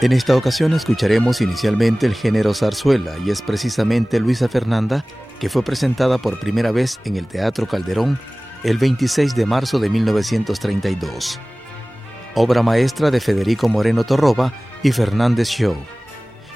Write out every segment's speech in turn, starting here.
En esta ocasión escucharemos inicialmente el género zarzuela y es precisamente Luisa Fernanda que fue presentada por primera vez en el Teatro Calderón el 26 de marzo de 1932. Obra maestra de Federico Moreno Torroba y Fernández Show,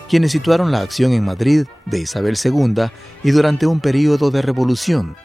quienes situaron la acción en Madrid de Isabel II y durante un periodo de revolución.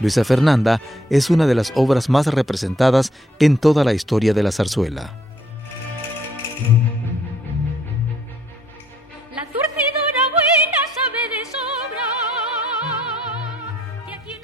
Luisa Fernanda es una de las obras más representadas en toda la historia de la zarzuela.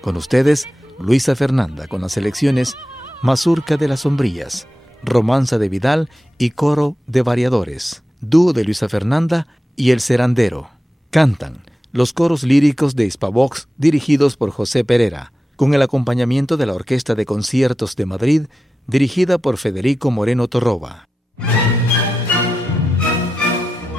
Con ustedes, Luisa Fernanda con las selecciones Mazurca de las Sombrillas, Romanza de Vidal y Coro de Variadores, Dúo de Luisa Fernanda y El Serandero. Cantan los coros líricos de Hispavox dirigidos por José Pereira, con el acompañamiento de la Orquesta de Conciertos de Madrid dirigida por Federico Moreno Torroba.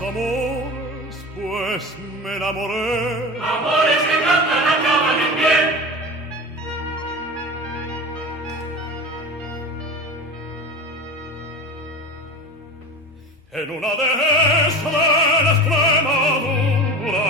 Mis amores, pues me enamoré. Amores que cantan acaban en bien. En una de la Extremadura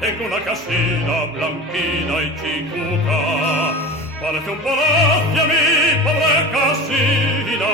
tengo una casina blanquina y chicuca Parece un palacio mi pobre casina,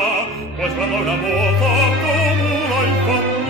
pues cuando una moza como la infamida,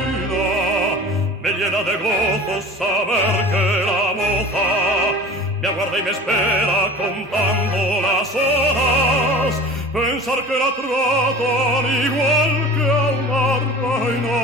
llena de gozo saber que la moza me aguarda y me espera contando las horas, pensar que la tratan igual que a una reina,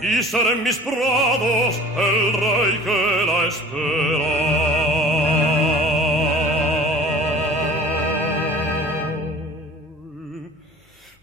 y ser en mis prados el rey que la espera.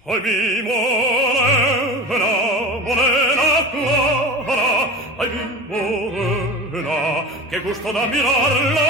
Ay, mi morena, qué gusto da mirarla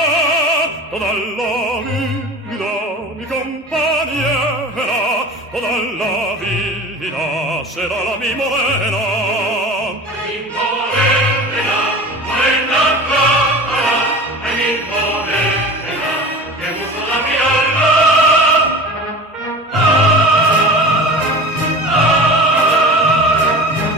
toda la vida, mi compañera, toda la vida será la mi morena.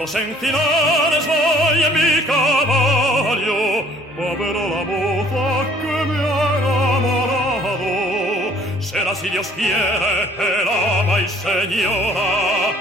Los encinares voy en mi caballo, a la moza que me ha enamorado. Será si Dios quiere el ama y señora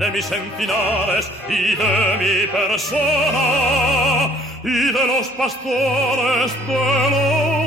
de mis encinares y de mi persona y de los pastores de lo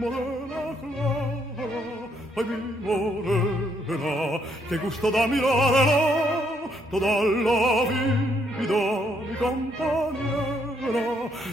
Ay, mi morena, qué gusto da mirarla toda la vida, mi compañera,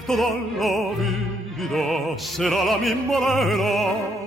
toda la vida será la mi morena.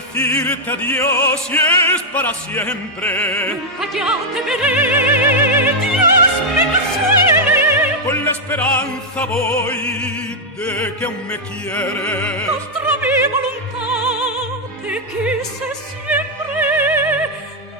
Decirte adiós y es para siempre. Nunca ya te veré, Dios me consuele. Con la esperanza voy de que aún me quieres. Contra mi voluntad te quise siempre.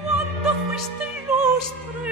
Cuando fuiste ilustre,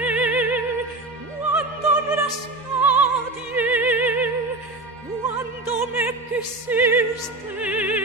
cuando no eras nadie, cuando me quisiste,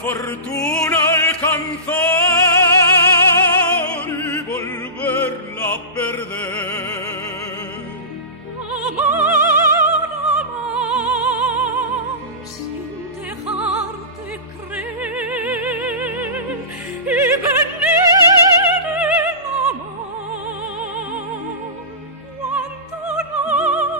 fortuna alcanzar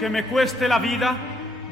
Aunque me cueste la vida,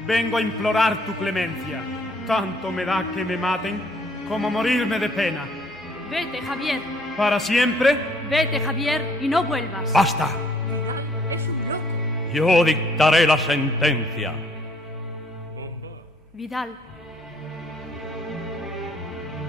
vengo a implorar tu clemencia. Tanto me da que me maten como morirme de pena. Vete, Javier. ¿Para siempre? Vete, Javier, y no vuelvas. ¡Basta! Es un loco. Yo dictaré la sentencia. Vidal.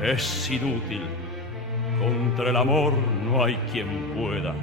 Es inútil. Contra el amor no hay quien pueda.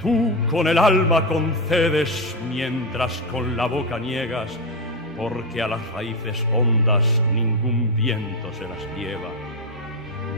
Tú con el alma concedes mientras con la boca niegas, porque a las raíces hondas ningún viento se las lleva.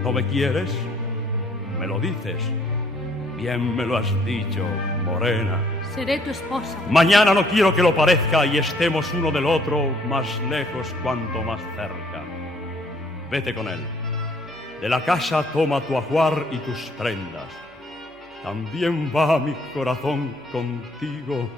¿No me quieres? Me lo dices. Bien me lo has dicho, morena. Seré tu esposa. Mañana no quiero que lo parezca y estemos uno del otro más lejos cuanto más cerca. Vete con él. De la casa toma tu ajuar y tus prendas. También va mi corazón contigo,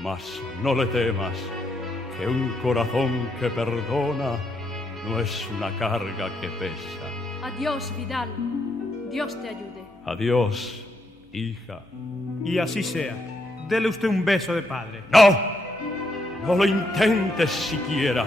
mas no le temas, que un corazón que perdona no es una carga que pesa. Adiós, Vidal. Dios te ayude. Adiós, hija. Y así sea. Dele usted un beso de padre. No, no lo intentes siquiera,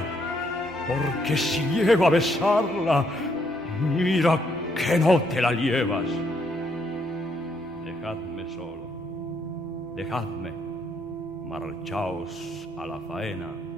porque si llego a besarla, mira que no te la llevas. Solo, dejadme, marchaos a la faena.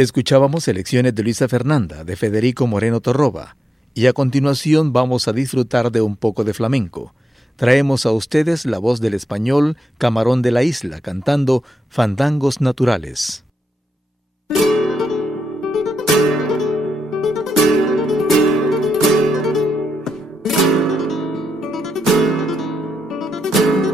Escuchábamos selecciones de Luisa Fernanda, de Federico Moreno Torroba, y a continuación vamos a disfrutar de un poco de flamenco. Traemos a ustedes la voz del español Camarón de la Isla cantando Fandangos Naturales.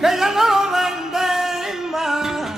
que ya no lo venden más.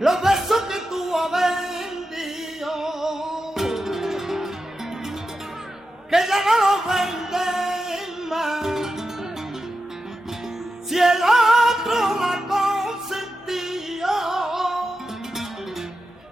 Los besos que tú has vendido, que ya no los venden más. Si el otro la consentió,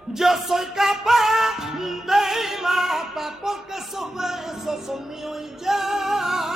yo soy capaz de matar porque esos besos son míos y ya.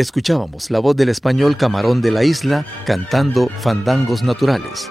Escuchábamos la voz del español Camarón de la Isla cantando Fandangos Naturales.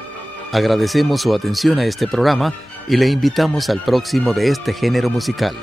Agradecemos su atención a este programa y le invitamos al próximo de este género musical.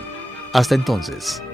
Hasta entonces.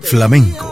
Flamenco